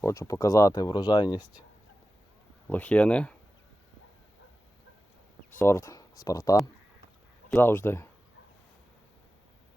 Хочу показати врожайність лохини. Сорт Спарта. Завжди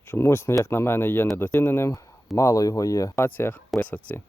чомусь, як на мене, є недоціненим. Мало його є в аціях в висадці.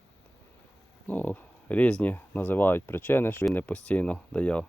Ну, різні називають причини, що він не постійно дає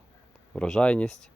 врожайність,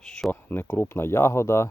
що не крупна ягода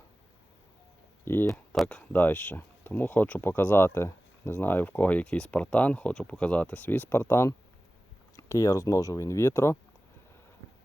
і так далі. Тому хочу показати, не знаю в кого який спартан, хочу показати свій спартан, який я розмножу в інвітро.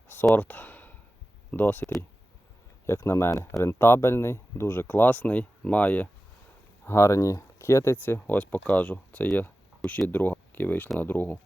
Сорт досить, як на мене, рентабельний, дуже класний, має гарні китиці. Ось покажу. Це є кущі друга, які вийшли на другу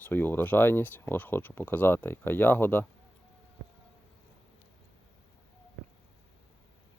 свою врожайність. Ось хочу показати, яка ягода.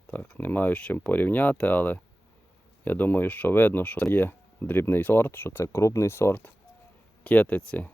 Так, не маю з чим порівняти, але я думаю, що видно, що є дрібний сорт, що це крупний сорт. Китиці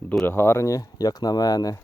дуже гарні, як на мене.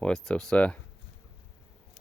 Ось це все.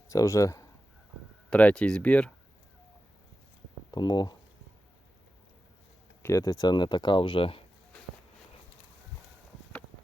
Це вже третій збір. Тому китиця не така вже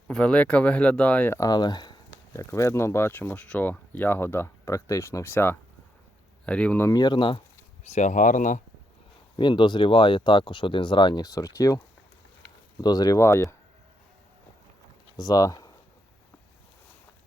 велика виглядає, але як видно, бачимо, що ягода практично вся рівномірна, вся гарна. Він дозріває також один з ранніх сортів. Дозріває за,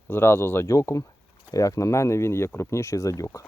зразу за дюком. Як на мене, він є крупніший за дюк.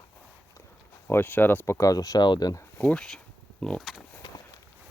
Ось ще раз покажу ще один кущ. Ну,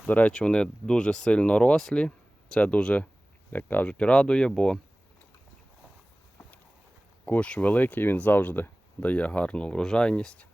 до речі, вони дуже сильно рослі. Це дуже, як кажуть, радує, бо кущ великий, він завжди дає гарну врожайність.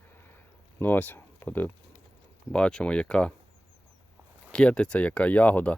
Ну ось, бачимо, яка китиця, яка ягода.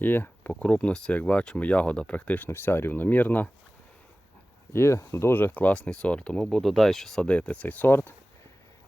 І по крупності, як бачимо, ягода практично вся рівномірна. І дуже класний сорт. Тому буду далі садити цей сорт.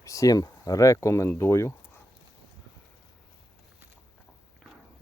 Всім рекомендую.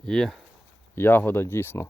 І ягода дійсно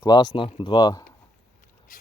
класна. Два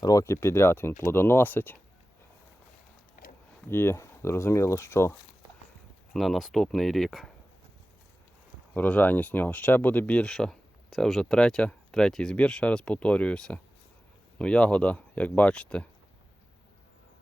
роки підряд він плодоносить. І зрозуміло, що на наступний рік врожайність нього ще буде більша. Це вже третя, третій збір, ще раз повторююся. Ну, ягода, як бачите,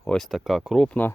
ось така крупна.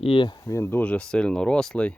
І він дуже сильно рослий.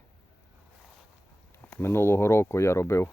Минулого року я робив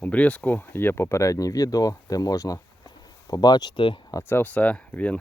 обрізку, є попереднє відео, де можна побачити, а це все він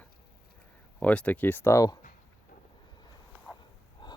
ось такий став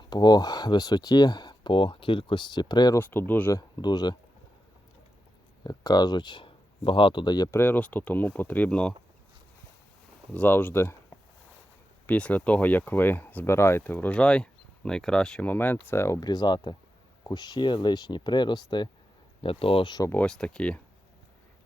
по висоті, по кількості приросту дуже-дуже, як кажуть, багато дає приросту, тому потрібно завжди після того, як ви збираєте врожай, найкращий момент це обрізати кущі, лишні прирости, для того, щоб ось такі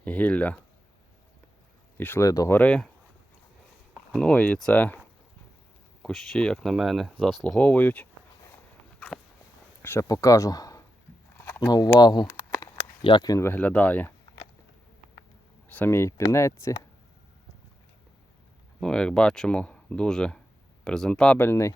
гілля йшли догори. Ну і це кущі, як на мене, заслуговують. Ще покажу на увагу, як він виглядає в самій пінетці. Ну, як бачимо, дуже презентабельний.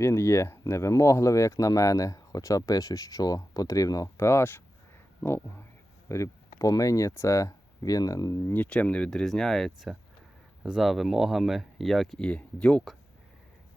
Він є невимогливий, як на мене, хоча пишуть, що потрібно pH. Ну, по мені це він нічим не відрізняється за вимогами, як і дюк,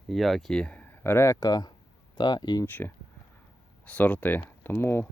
як і река та інші сорти. Тому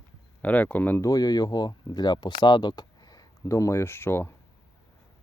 рекомендую його для посадок. Думаю, що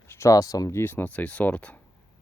з часом дійсно цей сорт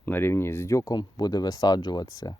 на рівні з дюком буде висаджуватися.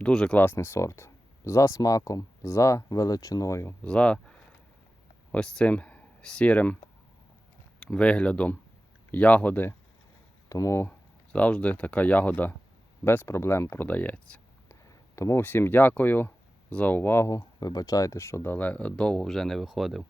Дуже класний сорт. За смаком, за величиною, за ось цим сірим виглядом ягоди. Тому завжди така ягода без проблем продається. Тому всім дякую за увагу. Вибачайте, що довго вже не виходив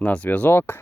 на зв'язок.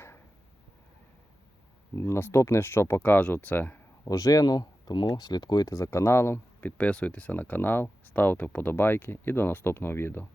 Наступне, що покажу, це ожину, тому слідкуйте за каналом, підписуйтеся на канал, ставте вподобайки і до наступного відео.